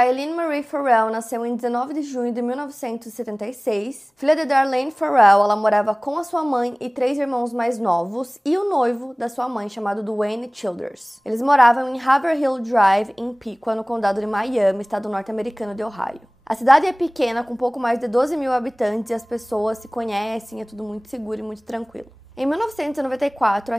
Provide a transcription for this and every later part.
Shailene Marie Farrell nasceu em 19 de junho de 1976. Filha de Darlene Farrell, ela morava com a sua mãe e três irmãos mais novos e o noivo da sua mãe, chamado Dwayne Childers. Eles moravam em Haverhill Drive, em Piqua, no condado de Miami, estado norte-americano de Ohio. A cidade é pequena, com pouco mais de 12 mil habitantes, e as pessoas se conhecem, é tudo muito seguro e muito tranquilo. Em 1994, a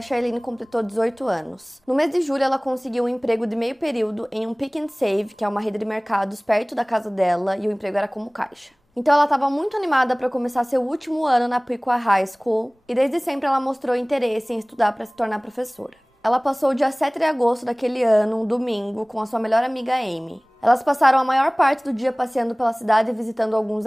Charlene completou 18 anos. No mês de julho, ela conseguiu um emprego de meio período em um Pick and Save, que é uma rede de mercados perto da casa dela, e o emprego era como caixa. Então ela estava muito animada para começar seu último ano na Piqua High School, e desde sempre ela mostrou interesse em estudar para se tornar professora. Ela passou o dia 7 de agosto daquele ano, um domingo, com a sua melhor amiga Amy. Elas passaram a maior parte do dia passeando pela cidade e visitando alguns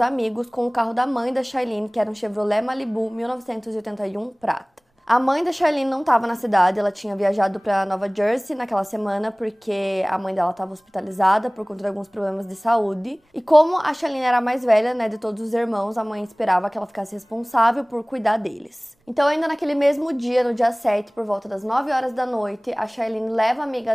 amigos com o carro da mãe da Shailene, que era um Chevrolet Malibu 1981 prata. A mãe da Charlene não estava na cidade, ela tinha viajado para Nova Jersey naquela semana porque a mãe dela estava hospitalizada por conta de alguns problemas de saúde. E como a Charlene era a mais velha, né, de todos os irmãos, a mãe esperava que ela ficasse responsável por cuidar deles. Então, ainda naquele mesmo dia, no dia 7, por volta das 9 horas da noite, a Charlene leva a amiga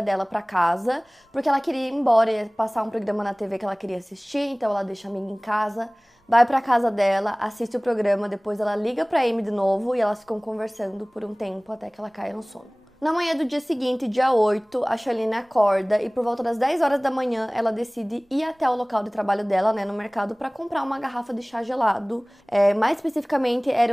dela para casa porque ela queria ir embora e passar um programa na TV que ela queria assistir, então ela deixa a amiga em casa vai para casa dela, assiste o programa, depois ela liga para Amy de novo e elas ficam conversando por um tempo até que ela caia no sono. Na manhã do dia seguinte, dia 8, a Charlene acorda e por volta das 10 horas da manhã ela decide ir até o local de trabalho dela, né, no mercado, para comprar uma garrafa de chá gelado. É, mais especificamente, era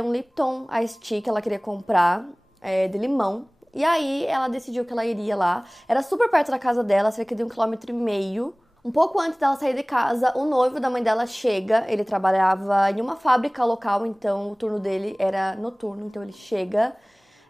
um Lipton Ice Tea que ela queria comprar, é, de limão. E aí ela decidiu que ela iria lá. Era super perto da casa dela, cerca de um quilômetro e meio. Um pouco antes dela sair de casa, o noivo da mãe dela chega. Ele trabalhava em uma fábrica local, então o turno dele era noturno. Então ele chega,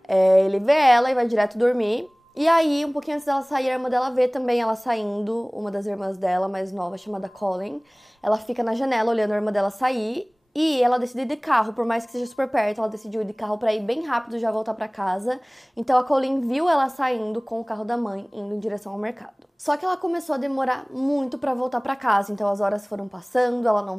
é, ele vê ela e vai direto dormir. E aí, um pouquinho antes dela sair, a irmã dela vê também ela saindo, uma das irmãs dela, mais nova, chamada Colin. Ela fica na janela olhando a irmã dela sair e ela decide ir de carro, por mais que seja super perto, ela decidiu ir de carro para ir bem rápido já voltar para casa. Então a Colleen viu ela saindo com o carro da mãe indo em direção ao mercado. Só que ela começou a demorar muito para voltar para casa, então as horas foram passando, ela não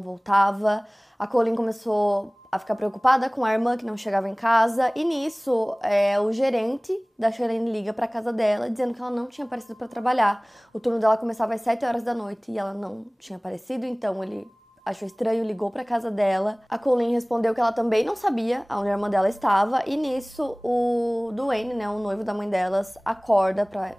voltava. A Colleen começou a ficar preocupada com a irmã que não chegava em casa e nisso é, o gerente da Sharon liga para casa dela dizendo que ela não tinha aparecido para trabalhar. O turno dela começava às 7 horas da noite e ela não tinha aparecido, então ele achou estranho, ligou para casa dela. A Colleen respondeu que ela também não sabia onde a irmã dela estava e nisso o Duane, né, o noivo da mãe delas, acorda para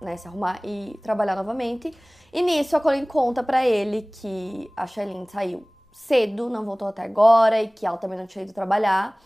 né, se arrumar e trabalhar novamente. E nisso a Colleen conta para ele que a Shailene saiu cedo, não voltou até agora e que ela também não tinha ido trabalhar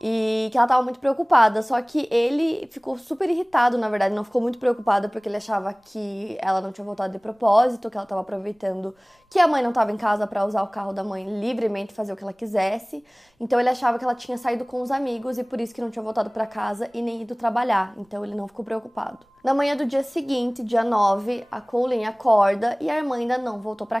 e que ela tava muito preocupada. Só que ele ficou super irritado, na verdade, não ficou muito preocupado porque ele achava que ela não tinha voltado de propósito, que ela tava aproveitando que a mãe não tava em casa para usar o carro da mãe livremente, fazer o que ela quisesse. Então ele achava que ela tinha saído com os amigos e por isso que não tinha voltado para casa e nem ido trabalhar. Então ele não ficou preocupado. Na manhã do dia seguinte, dia 9, a Colleen acorda e a irmã ainda não voltou para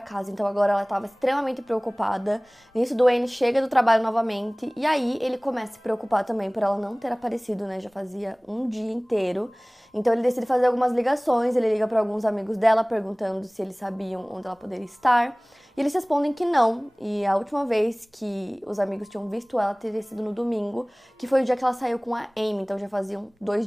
casa. Então agora ela estava extremamente preocupada. Nisso, Duane chega do trabalho novamente e aí ele começa a se preocupar também por ela não ter aparecido, né? Já fazia um dia inteiro. Então ele decide fazer algumas ligações, ele liga para alguns amigos dela perguntando se eles sabiam onde ela poderia estar. E eles respondem que não. E a última vez que os amigos tinham visto ela teria sido no domingo, que foi o dia que ela saiu com a Amy, então já faziam dois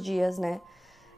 dias, né?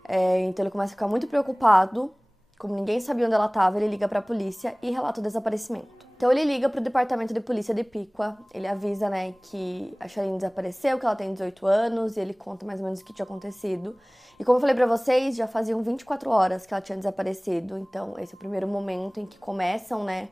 É, então ele começa a ficar muito preocupado. Como ninguém sabia onde ela estava, ele liga para a polícia e relata o desaparecimento. Então ele liga para o departamento de polícia de Piqua, ele avisa, né, que a Charlene desapareceu, que ela tem 18 anos, e ele conta mais ou menos o que tinha acontecido. E como eu falei para vocês, já faziam 24 horas que ela tinha desaparecido, então esse é o primeiro momento em que começam, né,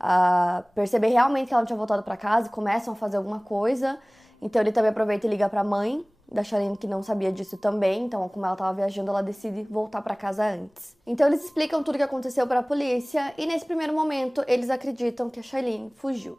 a perceber realmente que ela não tinha voltado para casa começam a fazer alguma coisa. Então ele também aproveita e liga para a mãe da Charlene que não sabia disso também, então como ela estava viajando, ela decide voltar para casa antes. Então eles explicam tudo o que aconteceu para a polícia e nesse primeiro momento eles acreditam que a Charlene fugiu.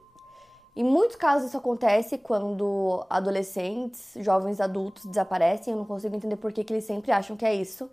Em muitos casos isso acontece quando adolescentes, jovens adultos desaparecem, eu não consigo entender por que, que eles sempre acham que é isso.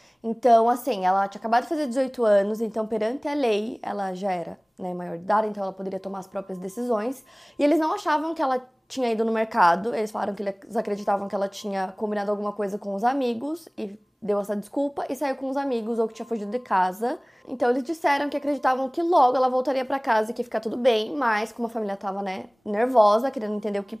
Então, assim, ela tinha acabado de fazer 18 anos, então perante a lei ela já era né, maior de idade, então ela poderia tomar as próprias decisões. E eles não achavam que ela tinha ido no mercado, eles falaram que eles acreditavam que ela tinha combinado alguma coisa com os amigos e deu essa desculpa e saiu com os amigos ou que tinha fugido de casa. Então eles disseram que acreditavam que logo ela voltaria para casa e que ia ficar tudo bem, mas como a família tava, né, nervosa, querendo entender o que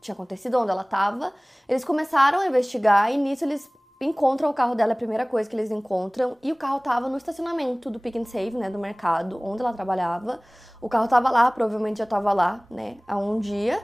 tinha acontecido, onde ela tava, eles começaram a investigar e nisso eles encontram o carro dela, é a primeira coisa que eles encontram, e o carro tava no estacionamento do Pick and Save, né, do mercado, onde ela trabalhava. O carro tava lá, provavelmente já tava lá, né, há um dia.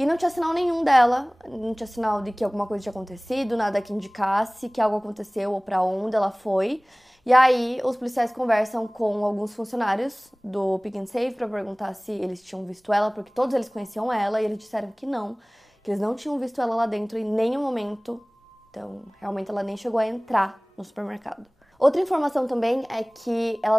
E não tinha sinal nenhum dela, não tinha sinal de que alguma coisa tinha acontecido, nada que indicasse que algo aconteceu ou para onde ela foi. E aí os policiais conversam com alguns funcionários do Pick and Save para perguntar se eles tinham visto ela, porque todos eles conheciam ela e eles disseram que não, que eles não tinham visto ela lá dentro em nenhum momento então, realmente ela nem chegou a entrar no supermercado. Outra informação também é que ela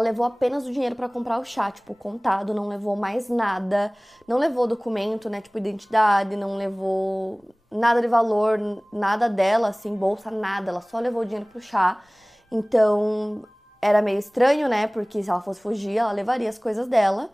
levou apenas o dinheiro para comprar o chá, tipo, contado, não levou mais nada, não levou documento, né, tipo identidade, não levou nada de valor, nada dela, assim, bolsa, nada, ela só levou o dinheiro pro chá. Então, era meio estranho, né, porque se ela fosse fugir, ela levaria as coisas dela.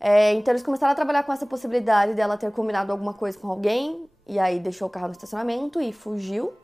É, então, eles começaram a trabalhar com essa possibilidade dela ter combinado alguma coisa com alguém, e aí deixou o carro no estacionamento e fugiu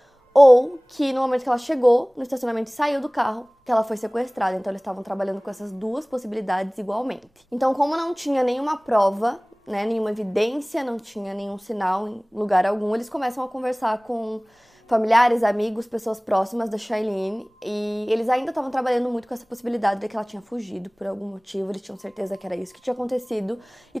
ou que no momento que ela chegou no estacionamento e saiu do carro, que ela foi sequestrada. Então eles estavam trabalhando com essas duas possibilidades igualmente. Então, como não tinha nenhuma prova, né, nenhuma evidência, não tinha nenhum sinal em lugar algum, eles começam a conversar com familiares, amigos, pessoas próximas da Shailene, e eles ainda estavam trabalhando muito com essa possibilidade de que ela tinha fugido por algum motivo, eles tinham certeza que era isso que tinha acontecido, e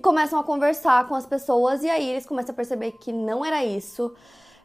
começam a conversar com as pessoas, e aí eles começam a perceber que não era isso.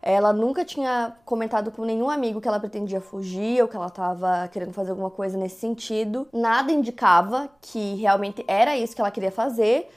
Ela nunca tinha comentado com nenhum amigo que ela pretendia fugir ou que ela estava querendo fazer alguma coisa nesse sentido. Nada indicava que realmente era isso que ela queria fazer.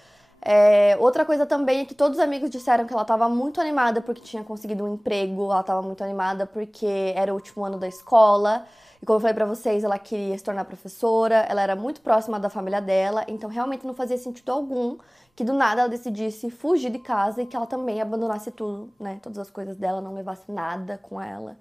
É, outra coisa também é que todos os amigos disseram que ela estava muito animada porque tinha conseguido um emprego, ela estava muito animada porque era o último ano da escola. E como eu falei para vocês, ela queria se tornar professora, ela era muito próxima da família dela, então realmente não fazia sentido algum que do nada ela decidisse fugir de casa e que ela também abandonasse tudo, né? Todas as coisas dela, não levasse nada com ela.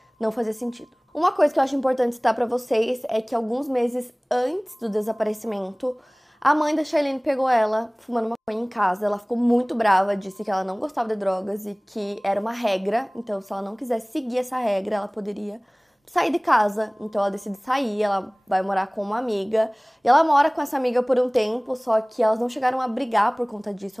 Não fazia sentido. Uma coisa que eu acho importante citar para vocês é que alguns meses antes do desaparecimento, a mãe da Shailene pegou ela fumando maconha em casa. Ela ficou muito brava, disse que ela não gostava de drogas e que era uma regra. Então, se ela não quisesse seguir essa regra, ela poderia sair de casa. Então ela decide sair, ela vai morar com uma amiga. E ela mora com essa amiga por um tempo, só que elas não chegaram a brigar por conta disso.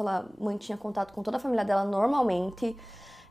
Ela mantinha contato com toda a família dela normalmente.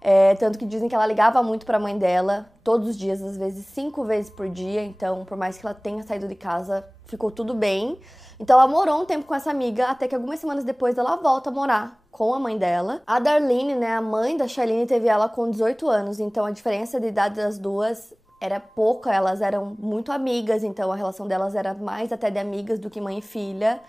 É, tanto que dizem que ela ligava muito para a mãe dela todos os dias, às vezes cinco vezes por dia. Então, por mais que ela tenha saído de casa, ficou tudo bem. Então, ela morou um tempo com essa amiga, até que algumas semanas depois ela volta a morar com a mãe dela. A Darlene, né, a mãe da Shailene, teve ela com 18 anos. Então, a diferença de idade das duas era pouca, elas eram muito amigas, então a relação delas era mais até de amigas do que mãe e filha.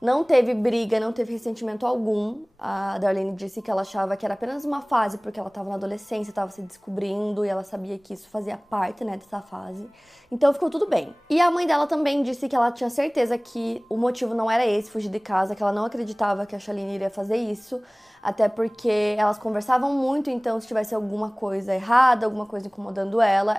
Não teve briga, não teve ressentimento algum. A Darlene disse que ela achava que era apenas uma fase, porque ela estava na adolescência, estava se descobrindo e ela sabia que isso fazia parte né, dessa fase. Então ficou tudo bem. E a mãe dela também disse que ela tinha certeza que o motivo não era esse, fugir de casa, que ela não acreditava que a Shaline iria fazer isso, até porque elas conversavam muito, então se tivesse alguma coisa errada, alguma coisa incomodando ela,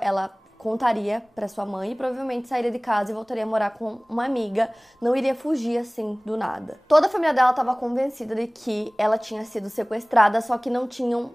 ela contaria para sua mãe e provavelmente sairia de casa e voltaria a morar com uma amiga, não iria fugir assim do nada. Toda a família dela estava convencida de que ela tinha sido sequestrada, só que não tinham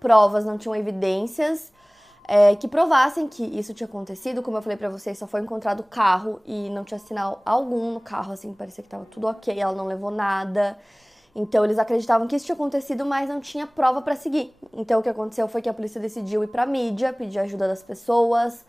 provas, não tinham evidências é, que provassem que isso tinha acontecido. Como eu falei para vocês, só foi encontrado o carro e não tinha sinal algum no carro, assim, parecia que estava tudo ok, ela não levou nada. Então eles acreditavam que isso tinha acontecido, mas não tinha prova para seguir. Então o que aconteceu foi que a polícia decidiu ir para mídia, pedir ajuda das pessoas,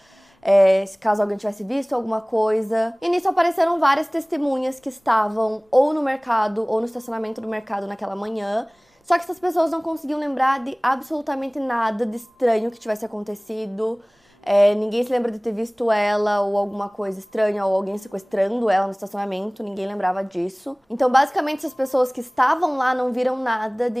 é, caso alguém tivesse visto alguma coisa. E nisso apareceram várias testemunhas que estavam ou no mercado ou no estacionamento do mercado naquela manhã. Só que essas pessoas não conseguiam lembrar de absolutamente nada de estranho que tivesse acontecido. É, ninguém se lembra de ter visto ela ou alguma coisa estranha ou alguém sequestrando ela no estacionamento, ninguém lembrava disso. Então, basicamente, essas pessoas que estavam lá não viram nada de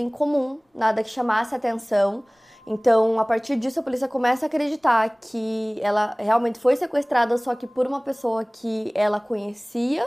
incomum, nada que chamasse atenção. Então, a partir disso, a polícia começa a acreditar que ela realmente foi sequestrada, só que por uma pessoa que ela conhecia,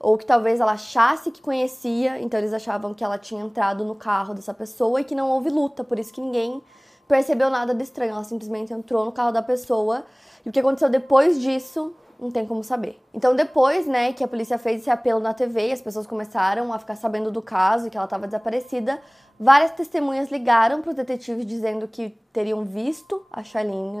ou que talvez ela achasse que conhecia, então eles achavam que ela tinha entrado no carro dessa pessoa e que não houve luta, por isso que ninguém percebeu nada de estranho. Ela simplesmente entrou no carro da pessoa. E o que aconteceu depois disso, não tem como saber. Então, depois, né, que a polícia fez esse apelo na TV e as pessoas começaram a ficar sabendo do caso e que ela estava desaparecida, várias testemunhas ligaram para os detetives dizendo que teriam visto a Charlene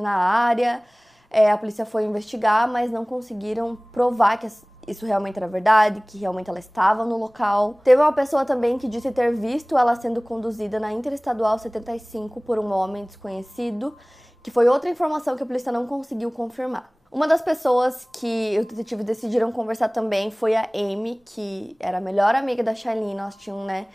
na área. É, a polícia foi investigar, mas não conseguiram provar que isso realmente era verdade, que realmente ela estava no local. Teve uma pessoa também que disse ter visto ela sendo conduzida na Interestadual 75 por um homem desconhecido, que foi outra informação que a polícia não conseguiu confirmar. Uma das pessoas que os detetives decidiram conversar também foi a Amy, que era a melhor amiga da Charlene. Elas tinham, né,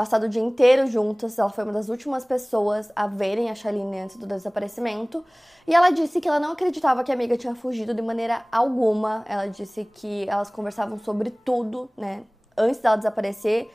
passado o dia inteiro juntas. Ela foi uma das últimas pessoas a verem a Charlene antes do desaparecimento. E ela disse que ela não acreditava que a amiga tinha fugido de maneira alguma. Ela disse que elas conversavam sobre tudo, né, antes dela desaparecer.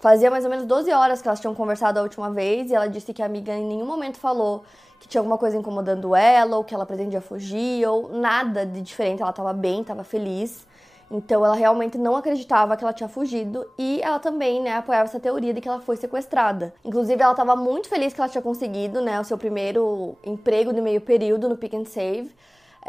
Fazia mais ou menos 12 horas que elas tinham conversado a última vez e ela disse que a amiga em nenhum momento falou que tinha alguma coisa incomodando ela, ou que ela pretendia fugir, ou nada de diferente. Ela estava bem, estava feliz. Então ela realmente não acreditava que ela tinha fugido e ela também, né, apoiava essa teoria de que ela foi sequestrada. Inclusive ela estava muito feliz que ela tinha conseguido, né, o seu primeiro emprego de meio período no Pick and Save.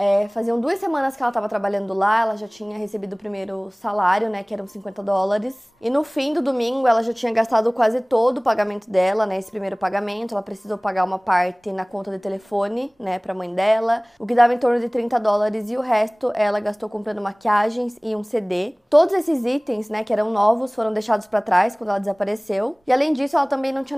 É, faziam duas semanas que ela estava trabalhando lá, ela já tinha recebido o primeiro salário, né, que eram 50 dólares. E no fim do domingo, ela já tinha gastado quase todo o pagamento dela, né, esse primeiro pagamento. Ela precisou pagar uma parte na conta de telefone, né, para a mãe dela, o que dava em torno de 30 dólares, e o resto ela gastou comprando maquiagens e um CD. Todos esses itens, né, que eram novos, foram deixados para trás quando ela desapareceu. E além disso, ela também não tinha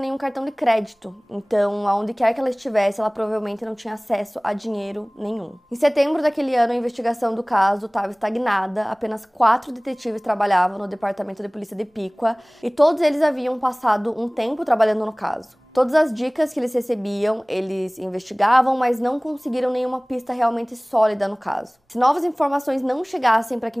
nenhum cartão de crédito. Então, aonde quer que ela estivesse, ela provavelmente não tinha acesso a dinheiro nenhum. Em setembro daquele ano, a investigação do caso estava estagnada. Apenas quatro detetives trabalhavam no Departamento de Polícia de Piqua e todos eles haviam passado um tempo trabalhando no caso. Todas as dicas que eles recebiam, eles investigavam, mas não conseguiram nenhuma pista realmente sólida no caso. Se novas informações não chegassem para que a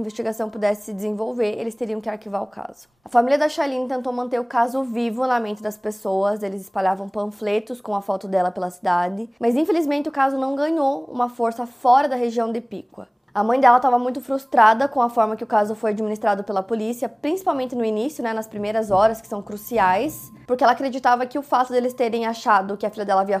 investigação pudesse se desenvolver, eles teriam que arquivar o caso. A família da Charlene tentou manter o caso vivo na mente das pessoas, eles espalhavam panfletos com a foto dela pela cidade, mas infelizmente o caso não ganhou uma força fora da região de Piqua. A mãe dela estava muito frustrada com a forma que o caso foi administrado pela polícia, principalmente no início, né, nas primeiras horas, que são cruciais, porque ela acreditava que o fato deles terem achado que a filha dela havia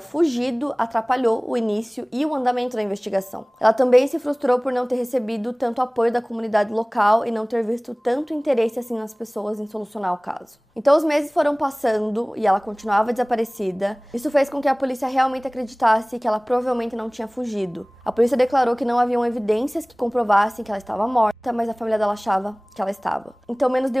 fugido atrapalhou o início e o andamento da investigação. Ela também se frustrou por não ter recebido tanto apoio da comunidade local e não ter visto tanto interesse assim nas pessoas em solucionar o caso. Então os meses foram passando e ela continuava desaparecida. Isso fez com que a polícia realmente acreditasse que ela provavelmente não tinha fugido. A polícia declarou que não haviam evidências que comprovassem que ela estava morta, mas a família dela achava que ela estava. Então, menos de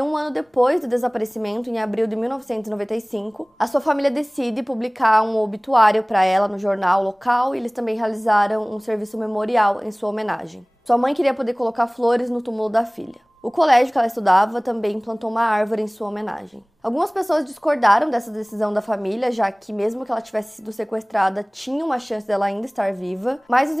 um ano depois do desaparecimento, em abril de 1995, a sua família decide publicar um obituário para ela no jornal local e eles também realizaram um serviço memorial em sua homenagem. Sua mãe queria poder colocar flores no túmulo da filha. O colégio que ela estudava também plantou uma árvore em sua homenagem. Algumas pessoas discordaram dessa decisão da família, já que, mesmo que ela tivesse sido sequestrada, tinha uma chance dela ainda estar viva. Mas os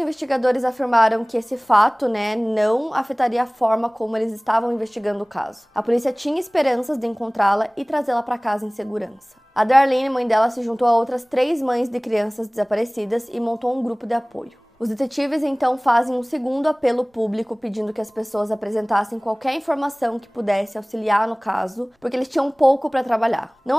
investigadores afirmaram que esse fato, né, não afetaria a forma como eles estavam investigando o caso. A polícia tinha esperanças de encontrá-la e trazê-la para casa em segurança. A Darlene, mãe dela, se juntou a outras três mães de crianças desaparecidas e montou um grupo de apoio. Os detetives então fazem um segundo apelo público pedindo que as pessoas apresentassem qualquer informação que pudesse auxiliar no caso, porque eles tinham pouco para trabalhar. Não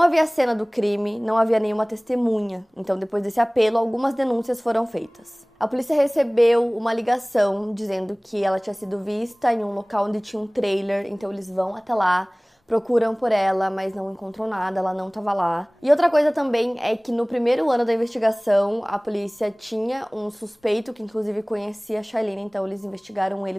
havia cena do crime, não havia nenhuma testemunha, então depois desse apelo, algumas denúncias foram feitas. A polícia recebeu uma ligação dizendo que ela tinha sido vista em um local onde tinha um trailer, então eles vão até lá procuram por ela, mas não encontram nada, ela não estava lá. E outra coisa também é que no primeiro ano da investigação, a polícia tinha um suspeito que inclusive conhecia a Charlene, então eles investigaram ele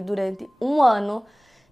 durante um ano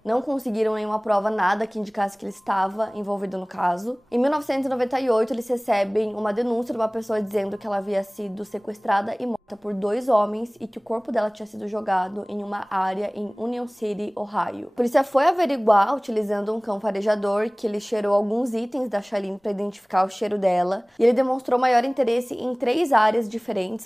não conseguiram nenhuma prova, nada que indicasse que ele estava envolvido no caso. Em 1998, eles recebem uma denúncia de uma pessoa dizendo que ela havia sido sequestrada e morta por dois homens e que o corpo dela tinha sido jogado em uma área em Union City, Ohio. A polícia foi averiguar utilizando um cão farejador que ele cheirou alguns itens da Charlene para identificar o cheiro dela e ele demonstrou maior interesse em três áreas diferentes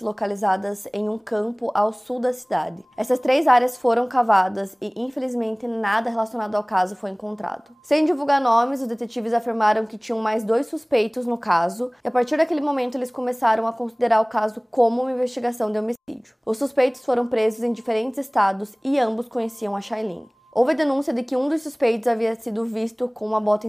localizadas em um campo ao sul da cidade. Essas três áreas foram cavadas e infelizmente nada relacionado ao caso foi encontrado. Sem divulgar nomes, os detetives afirmaram que tinham mais dois suspeitos no caso, e a partir daquele momento eles começaram a considerar o caso como uma investigação de homicídio. Os suspeitos foram presos em diferentes estados e ambos conheciam a Shailene. Houve a denúncia de que um dos suspeitos havia sido visto com uma bota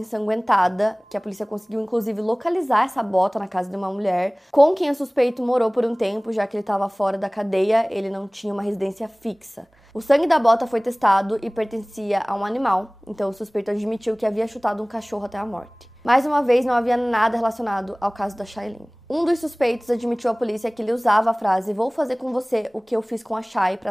ensanguentada, que a polícia conseguiu inclusive localizar essa bota na casa de uma mulher, com quem o suspeito morou por um tempo, já que ele estava fora da cadeia, ele não tinha uma residência fixa. O sangue da bota foi testado e pertencia a um animal, então o suspeito admitiu que havia chutado um cachorro até a morte. Mais uma vez, não havia nada relacionado ao caso da Shailene. Um dos suspeitos admitiu à polícia que ele usava a frase "Vou fazer com você o que eu fiz com a Shai" para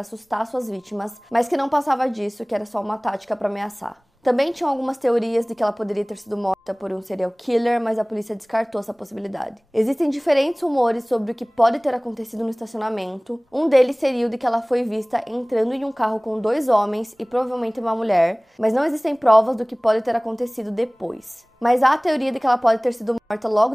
assustar suas vítimas, mas que não passava disso, que era só uma tática para ameaçar. Também tinham algumas teorias de que ela poderia ter sido morta por um serial killer, mas a polícia descartou essa possibilidade. Existem diferentes rumores sobre o que pode ter acontecido no estacionamento. Um deles seria o de que ela foi vista entrando em um carro com dois homens e provavelmente uma mulher, mas não existem provas do que pode ter acontecido depois. Mas há a teoria de que ela pode ter sido morta logo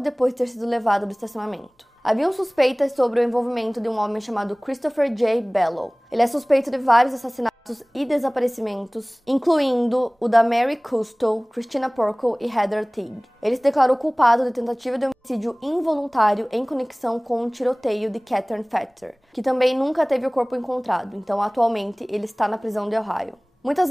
depois de ter sido levada do estacionamento. Haviam suspeitas sobre o envolvimento de um homem chamado Christopher J. Bellow. Ele é suspeito de vários assassinatos e desaparecimentos, incluindo o da Mary Cousteau, Christina Porco e Heather Teague. Ele se declarou culpado de tentativa de homicídio involuntário em conexão com o tiroteio de Catherine Fetter, que também nunca teve o corpo encontrado, então atualmente ele está na prisão de Ohio. Muitas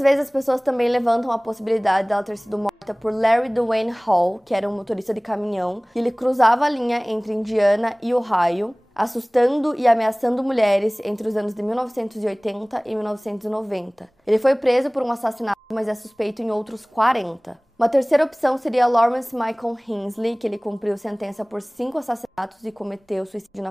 vezes as pessoas também levantam a possibilidade dela ter sido morta por Larry Dwayne Hall, que era um motorista de caminhão, e ele cruzava a linha entre Indiana e Ohio, assustando e ameaçando mulheres entre os anos de 1980 e 1990. Ele foi preso por um assassinato, mas é suspeito em outros 40. Uma terceira opção seria Lawrence Michael Hensley, que ele cumpriu sentença por cinco assassinatos e cometeu suicídio na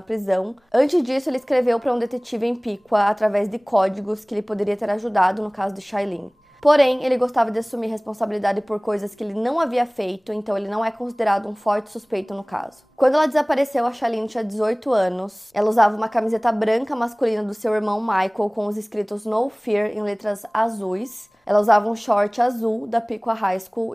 prisão. Antes disso, ele escreveu para um detetive em Piqua através de códigos que ele poderia ter ajudado no caso de Shailene. Porém, ele gostava de assumir responsabilidade por coisas que ele não havia feito, então ele não é considerado um forte suspeito no caso. Quando ela desapareceu, a Shaline tinha 18 anos. Ela usava uma camiseta branca masculina do seu irmão Michael com os escritos No Fear em letras azuis. Ela usava um short azul da Piqua High School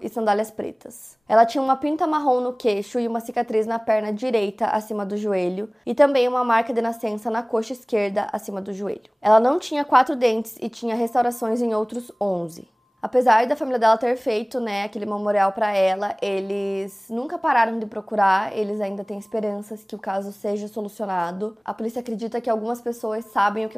e sandálias pretas. Ela tinha uma pinta marrom no queixo e uma cicatriz na perna direita acima do joelho e também uma marca de nascença na coxa esquerda acima do joelho. Ela não tinha quatro dentes e tinha restaurações em outros 11. Apesar da família dela ter feito, né, aquele memorial para ela, eles nunca pararam de procurar, eles ainda têm esperanças que o caso seja solucionado. A polícia acredita que algumas pessoas sabem o que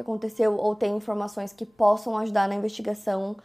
aconteceu ou têm informações que possam ajudar na investigação,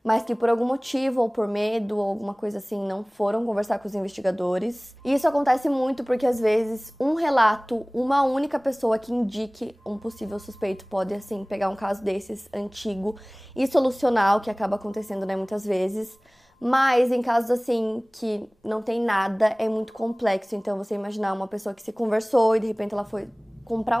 mas que por algum motivo, ou por medo, ou alguma coisa assim, não foram conversar com os investigadores. E isso acontece muito porque às vezes um relato, uma única pessoa que indique um possível suspeito pode assim pegar um caso desses antigo e solucionar o que acaba acontecendo, né, muitas vezes. Mas em casos assim que não tem nada, é muito complexo. Então você imaginar uma pessoa que se conversou e de repente ela foi comprar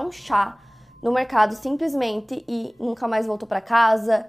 um chá no mercado simplesmente e nunca mais voltou para casa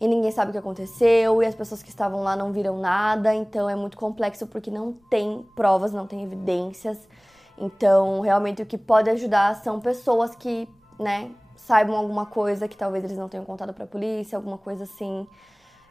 e ninguém sabe o que aconteceu e as pessoas que estavam lá não viram nada, então é muito complexo porque não tem provas, não tem evidências. Então, realmente o que pode ajudar são pessoas que, né, saibam alguma coisa que talvez eles não tenham contado para a polícia, alguma coisa assim.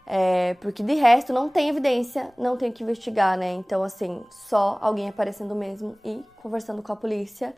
É, porque de resto não tem evidência, não tem o que investigar, né? Então, assim, só alguém aparecendo mesmo e conversando com a polícia.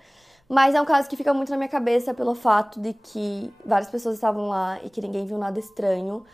Mas é um caso que fica muito na minha cabeça pelo fato de que várias pessoas estavam lá e que ninguém viu nada estranho.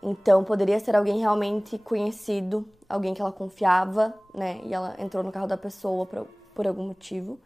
Então poderia ser alguém realmente conhecido, alguém que ela confiava, né? E ela entrou no carro da pessoa por, por algum motivo.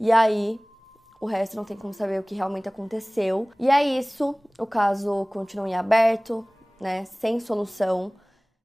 E aí o resto não tem como saber o que realmente aconteceu. E é isso, o caso continua em aberto, né? Sem solução.